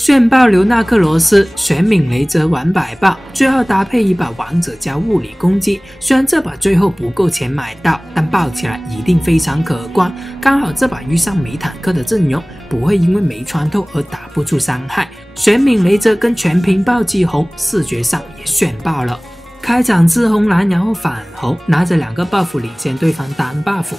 炫爆刘纳克罗斯，玄敏雷泽玩百爆，最后搭配一把王者加物理攻击。虽然这把最后不够钱买到，但爆起来一定非常可观。刚好这把遇上没坦克的阵容，不会因为没穿透而打不出伤害。玄敏雷泽跟全屏暴击红，视觉上也炫爆了。开场自红蓝，然后反红，拿着两个 buff 领先对方单 buff，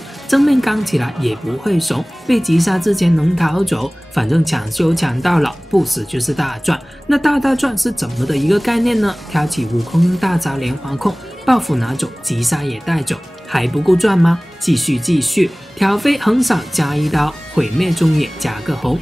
正面刚起来也不会怂，被击杀之前能逃走，反正抢修抢到了，不死就是大赚。那大大赚是怎么的一个概念呢？挑起悟空用大招连环控，buff 拿走，击杀也带走，还不够赚吗？继续继续，挑飞横扫加一刀，毁灭中野加个红。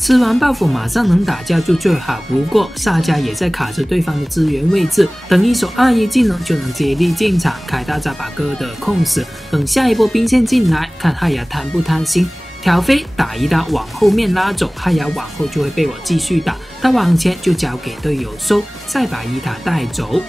吃完 buff 马上能打架就最好，不过萨迦也在卡着对方的资源位置，等一手二一技能就能接力进场，开大招把哥的控死。等下一波兵线进来，看汉雅贪不贪心，挑飞打一刀往后面拉走，汉雅往后就会被我继续打，他往前就交给队友收，再把一塔带走。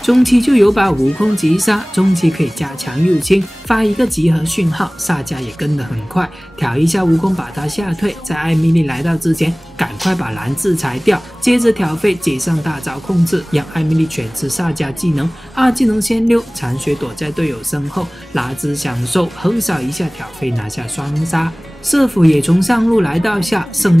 中期就有把悟空击杀，中期可以加强入侵，发一个集合讯号，萨迦也跟得很快，挑一下悟空把他吓退，在艾米丽来到之前，赶快把蓝制裁掉，接着挑飞接上大招控制，让艾米丽全吃萨迦技能，二技能先溜，残血躲在队友身后，拉兹享受横扫一下挑飞拿下双杀。社府也从上路来到下，圣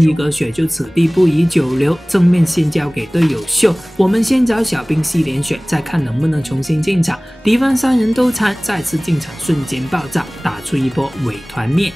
衣阁血就此地不宜久留，正面先交给队友秀，我们先找小兵吸点血，再看能不能重新进场。敌方三人都残，再次进场瞬间爆炸，打出一波伪团灭。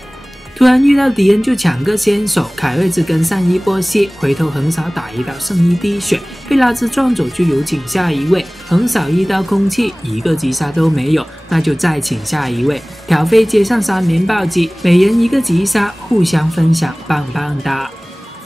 突然遇到敌人就抢个先手，凯瑞兹跟上一波血，回头横扫打一刀剩一滴血，被拉兹撞走就有请下一位，横扫一刀空气一个击杀都没有，那就再请下一位，挑飞接上三连暴击，每人一个击杀，互相分享，棒棒哒。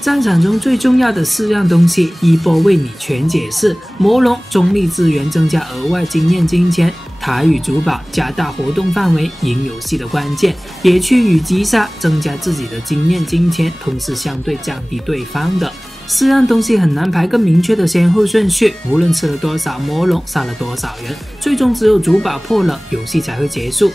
战场中最重要的四样东西，一波为你全解释。魔龙中立资源增加额外经验金钱，塔与主宝加大活动范围，赢游戏的关键。野区与击杀增加自己的经验金钱，同时相对降低对方的。四样东西很难排个明确的先后顺序，无论吃了多少魔龙，杀了多少人，最终只有主宝破了，游戏才会结束。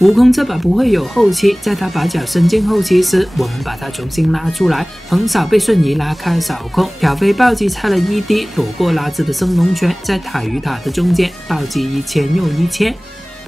悟空这把不会有后期，在他把脚伸进后期时，我们把他重新拉出来，横扫被瞬移拉开扫空，挑飞暴击差了一滴，躲过拉兹的升龙拳，在塔与塔的中间暴击一千又一千，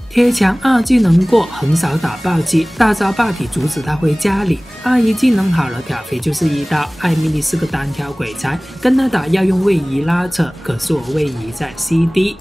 贴墙二技能过，横扫打暴击，大招霸体阻止他回家里，二一技能好了，挑飞就是一刀。艾米丽是个单挑鬼才，跟他打要用位移拉扯，可是我位移在 CD。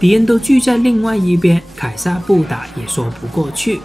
敌人都聚在另外一边，凯撒不打也说不过去。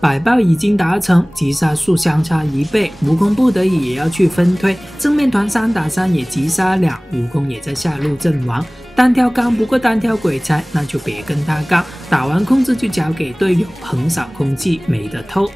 百爆已经达成，击杀数相差一倍，悟空不得已也要去分推。正面团三打三也击杀了，悟空也在下路阵亡。单挑刚不过单挑鬼才，那就别跟他刚。打完控制就交给队友，横扫空气没得偷。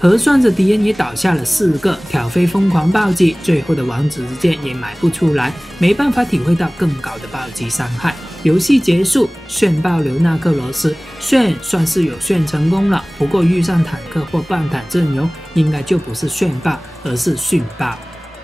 核算着敌人也倒下了四个，挑飞疯狂暴击，最后的王子之剑也买不出来，没办法体会到更高的暴击伤害。游戏结束，炫爆刘纳克罗斯，炫算是有炫成功了。不过遇上坦克或半坦阵容，应该就不是炫爆，而是训爆。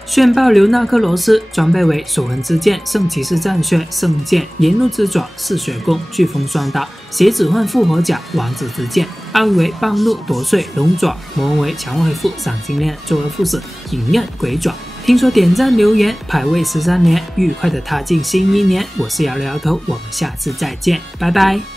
炫爆刘纳克罗斯装备为守恒之剑、圣骑士战靴、圣剑、炎怒之爪、嗜血弓、飓风双刀、鞋子换复活甲、王子之剑。奥为暴怒夺碎龙爪，魔为强恢复赏金链，周而复始影刃鬼爪。听说点赞留言，排位十三年，愉快的踏进新一年。我是摇了摇头，我们下次再见，拜拜。